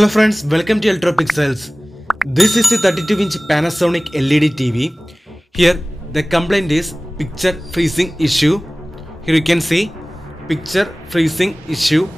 Hello friends, welcome to Electro Pixels. This is the 32 inch Panasonic LED TV. Here the complaint is picture freezing issue. Here you can see picture freezing issue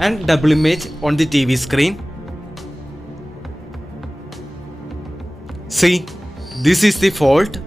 and double image on the TV screen. See, this is the fault.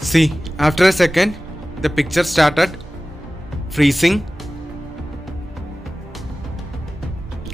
See, after a second, the picture started freezing.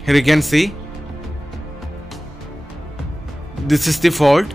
Here you can see. This is the fault.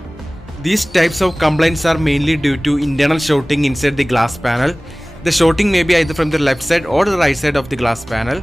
These types of complaints are mainly due to internal shorting inside the glass panel. The shorting may be either from the left side or the right side of the glass panel.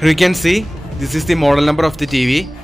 Here you can see this is the model number of the TV.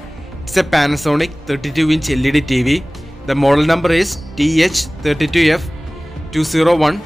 It's a Panasonic 32 inch LED TV. The model number is TH32F201.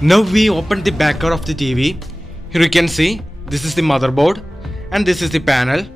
Now we open the back of the TV. Here you can see this is the motherboard and this is the panel.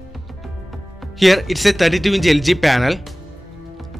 Here it's a 32 inch LG panel.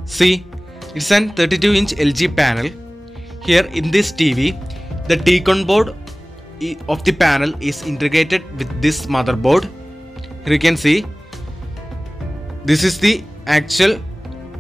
See, it's an 32 inch LG panel. Here in this TV, the T-con board of the panel is integrated with this motherboard. Here you can see this is the actual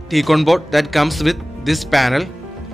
T-con board that comes with this panel.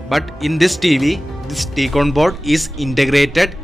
But in this TV, this T-con board is integrated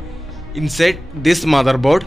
inside this motherboard.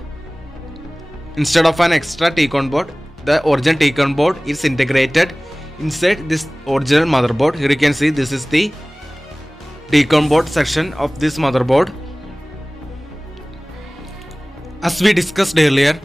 Instead of an extra T-con board, the original T-con board is integrated inside this original motherboard. Here you can see this is the T-con board section of this motherboard. As we discussed earlier,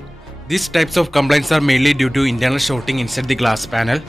these types of complaints are mainly due to internal shorting inside the glass panel.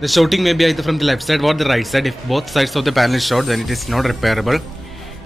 The shorting may be either from the left side or the right side. If both sides of the panel is short, then it is not repairable.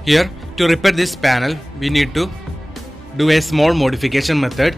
Here, to repair this panel, we need to do a small modification method.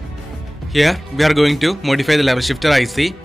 Here, we are going to modify the level shifter IC.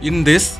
In this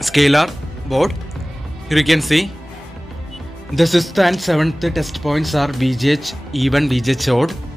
scaler board, here you can see the sixth and seventh test points are VGH even, VGH odd.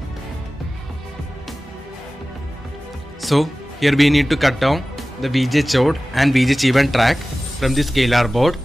So here we need to cut down the VGH odd and VGH even track from the scaler board.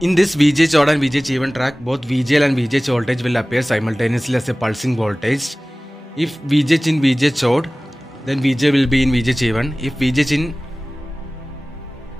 In this VGH odd and VGH even track, both VGL and VGH voltage will appear simultaneously as a pulsing voltage. If VGH in VGH odd, then VJ will be in VGH even. If VGH in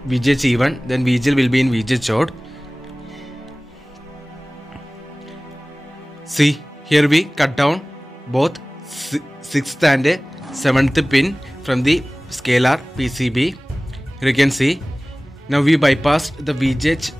VGH even, then VGL will be in VGH odd. See, here we cut down both sixth and seventh pin from the scaler PCB. Here you can see. Now we bypassed the VGH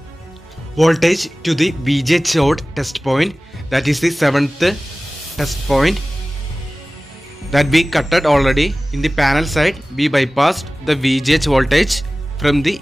voltage to the VGH odd test point. That is the seventh test point that we cutted already. In the panel side, we bypassed the VGH voltage from the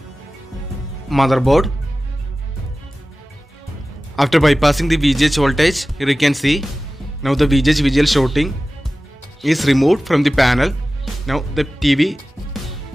motherboard. After bypassing the VGH voltage, here you can see now the VGH VGL shorting is removed from the panel. Now the TV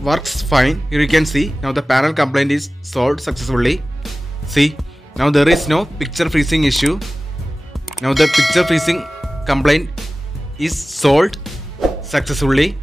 works fine. Here you can see now the panel complaint is solved successfully. See now there is no picture freezing issue. Now the picture freezing complaint is solved successfully.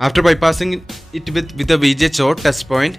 After bypassing it with, with a VGH odd test point,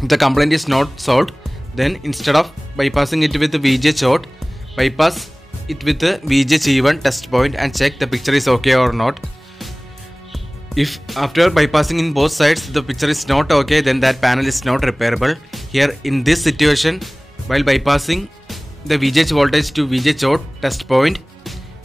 if the complaint is not solved, then instead of bypassing it with the VGH odd, bypass it with the VGH even test point and check the picture is okay or not. If after bypassing in both sides the picture is not okay, then that panel is not repairable. Here in this situation, while bypassing the VGH voltage to VGH odd test point,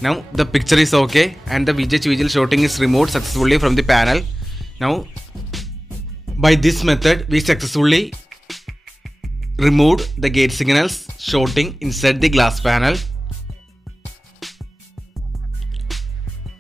now the picture is okay and the VGH VGL shorting is removed successfully from the panel. Now by this method we successfully removed the gate signals shorting inside the glass panel.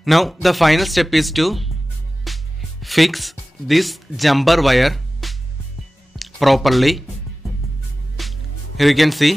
Now the final step is to fix this jumper wire properly. Here you can see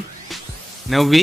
now we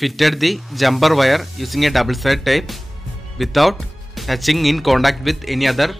fitted the jumper wire using a double side tape without touching in contact with any other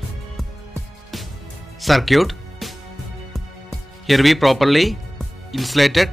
circuit. Here we properly insulated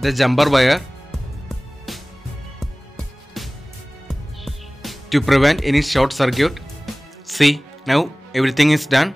the jumper wire to prevent any short circuit. See, now everything is done.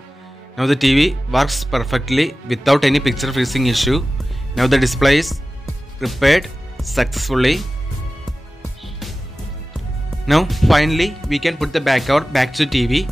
Now the TV works perfectly without any picture freezing issue. Now the display is repaired successfully. Now finally we can put the back cover back to TV.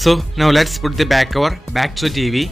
So now let's put the back cover back to the TV.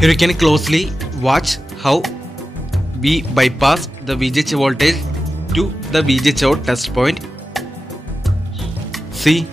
Here you can closely watch how we bypass the VGH voltage the VGH odd test point. See.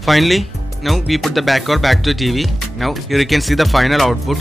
Finally, now we put the back cover back to TV. Now here you can see the final output.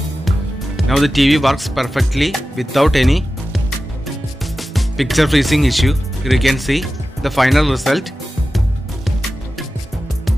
Now the TV works perfectly without any picture freezing issue. Here you can see the final result.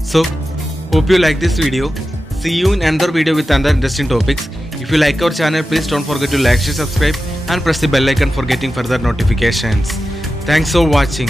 So, hope you like this video. See you in another video with another interesting topics. If you like our channel, please don't forget to like, share, subscribe and press the bell icon for getting further notifications. Thanks for watching.